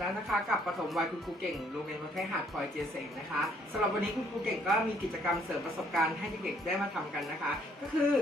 แล้วนะคะ กับปรูเก่งโรงเรียนวัดไทหาดพลอยเจเสงนะคะสำหรับวันนี้คุณครูเก่งก็มีกิจกรรมเสริมประสบการณ์ให้เด็กๆได้มาทำกันนะคะ ก็คือ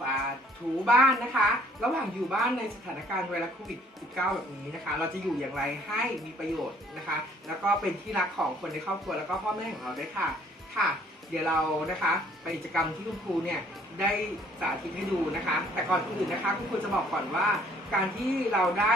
ฝาถูบ้านนะคะ ระหว่างอยู่บ้านในสถานการณ์ไวรัสโควิด -19 แบบนี้นะคะ เราจะอยู่อย่างไรให้มีประโยชน์นะคะ แล้วก็เป็นที่รักของคนในครอบครัวแล้วก็พ่อแม่ของเราด้วยค่ะค่ะ เดี๋ยวเรานะคะไปกิจกรรมที่คุณครูเนี่ยได้สาธิตให้ดูนะคะ แต่ก่อนอื่นนะคะคุณครูจะบอกก่อนว่า การที่เราได้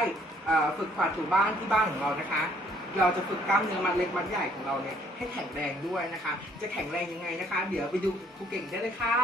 ฝึกฝาดถูบ้านที่บ้านของเรานะคะ เราจะฝึกกล้ามเนื้อมัดเล็กมัดใหญ่ของเราเนี่ยให้แข็งแรงด้วยนะคะ จะแข็งแรงยังไงนะคะ เดี๋ยวไปดูครูเก่งได้เลยค่ะ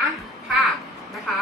อะค่ะนะคะ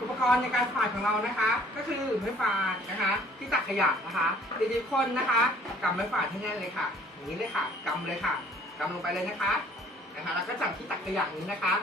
อุปกรณ์ในการฝาดของเรานะคะ ก็คือไม้ฝาดนะคะ ที่ตักขยะนะคะเด็กๆคนนะคะกำไม้ฝาดให้แน่นเลยค่ะอย่างนี้เลยค่ะกำเลยค่ะกำลงไปเลยนะคะนะคะ แล้วก็จับที่ตักขยะนี้นะคะ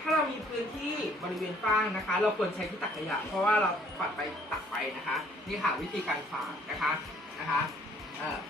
ถ้าเรามีพื้นที่บริเวณฟ้างนะคะ เราควรใช้ที่ตักขยะ เพราะว่าเราฝาดไปตักไปนะคะนี่ค่ะวิธีการฝาดนะคะนะคะ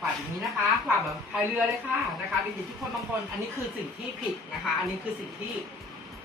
ฝาดอย่างนี้นะคะฝาดแบบพายเรือเลยค่ะนะคะเด็กๆทุกคนบางคนอันนี้คือสิ่งที่ผิดนะคะ อันนี้คือสิ่งที่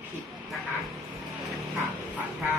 ผิดนะคะค่ะฝาดค่ะ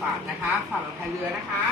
ฝาดนะคะฝาดลงพายเรือนะคะ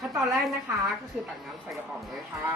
ขั้นตอนแรกนะคะก็คือตักน้ำใส่กระป๋องเลยค่ะ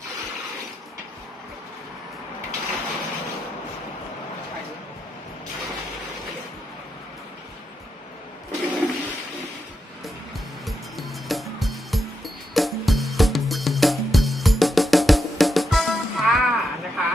ค่ะนะคะ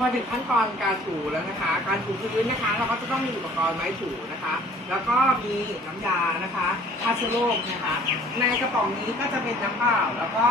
มาถึงขั้นตอนการถูแล้วนะคะ การถูพื้นนะคะ เราก็จะต้องมีอุปกรณ์ไม้ถูนะคะ แล้วก็มีน้ำยานะคะฆ่าเชโรคนะคะ ในกระป๋องนี้ก็จะเป็นน้ำเปล่าแล้วก็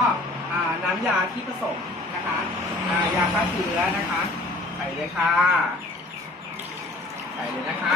น้ำยาที่ผสมนะคะายาฆ่าเชื้อนะคะ ใส่เลยค่ะ ใส่เลยนะคะ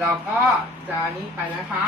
เราก็จะนี้ไปนะคะ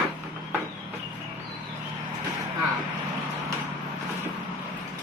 ค่ะ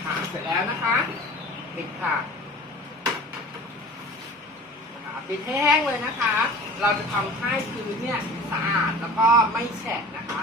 ค่ะเสร็จแล้วนะคะปิดค่ะนะคะปิดให้แห้งเลยนะคะ เราจะทำให้พื้นเนี่ยสะอาดแล้วก็ไม่แฉะนะคะ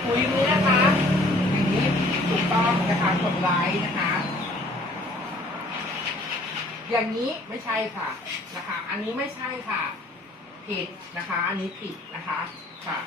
นะคะคุยนี้นะคะอย่างนี้ถูกต้องนะคะกดไลค์นะคะ อย่างนี้ไม่ใช่ค่ะนะคะ อันนี้ไม่ใช่ค่ะผิดนะคะ อันนี้ผิดนะคะค่ะ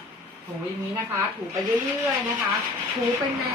ถูอย่างนี้นะคะ ถูไปเรื่อยๆนะคะ ถูเป็นแน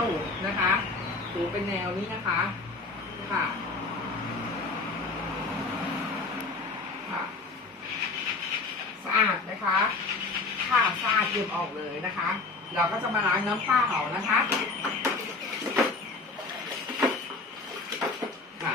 วนะคะ ถูเป็นแนวนี้นะคะ ค่ะ สะอาดนะคะ ค่ะ สะอาดเก็บออกเลยนะคะ เราก็จะมาล้างน้ำเปล่านะคะค่ะ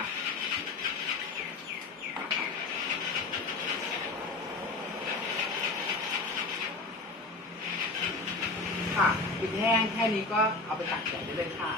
ค่ะปิดแห้งแค่นี้ก็เอาไปตักแดดได้เลยค่ะ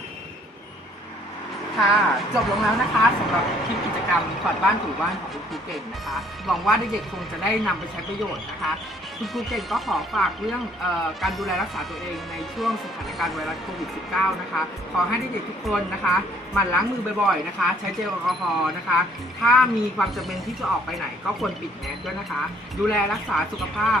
ค่ะ จบลงแล้วนะคะสำหรับคลิปกิจกรรมขวัดบ้านถูบ้านของคุณครูเก่งนะคะหวังว่าเด็กๆคงจะได้นำไปใช้ประโยชน์นะคะ คุณครูเก่งก็ขอฝากเรื่องเออการดูแลรักษาตัวเองในช่วงสถานการณ์ไวรัสโควิด -19 นะคะ ขอให้เด็กๆทุกคนนะคะหมั่นล้างมือบ่อยๆนะคะ ใช้เจลแอลกอฮอล์นะคะ ถ้ามีความจำเป็นที่จะออกไปไหนก็ควรปิดแมสด้วยนะคะ ดูแลรักษาสุขภาพ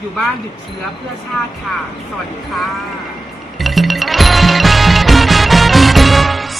อยู่บ้านหยุดเชื้อเพื่อชาติค่ะ สวัสดีค่ะ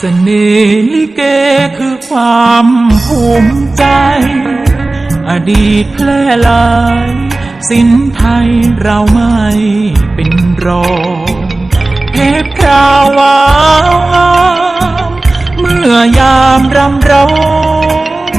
สน่ห์ลิเกคือความภูมิใจ อดีตแพร่หลายสินไทยเราไม่เป็นรองเพชรพราวาวงามเมื่อยามรำร้อง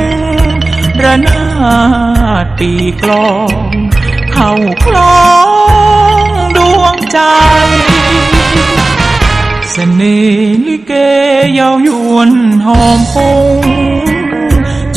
ระนาดตีกลอง เข้าคล้องดวงใจเสน่ เยาวยวนหอมปง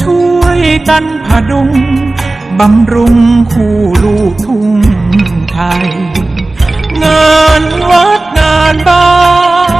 ช่วยกันผดุงบำรุงคู่ลูกทุ่งไทย งานวัดงานบ้าน